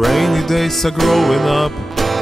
Rainy days are growing up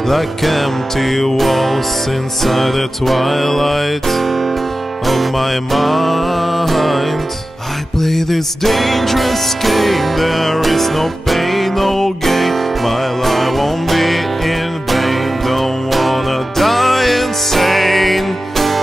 like empty walls inside the twilight of my mind. I play this dangerous game, there is no pain, no gain. My life won't be in vain, don't wanna die insane.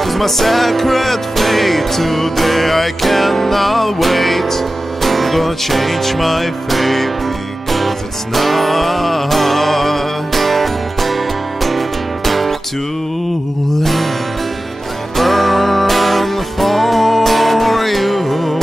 Cause my sacred fate today I cannot wait. I'm gonna change my fate it's not too late. Burn for you.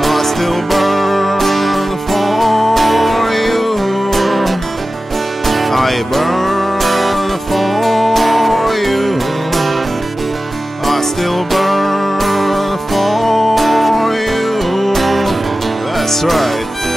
I still burn for you. I burn for you. I still burn for you. That's right.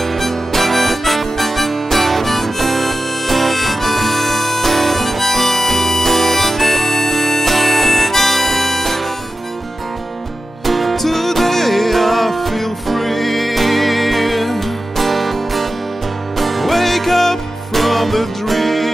Up from the dream.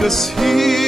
Cause I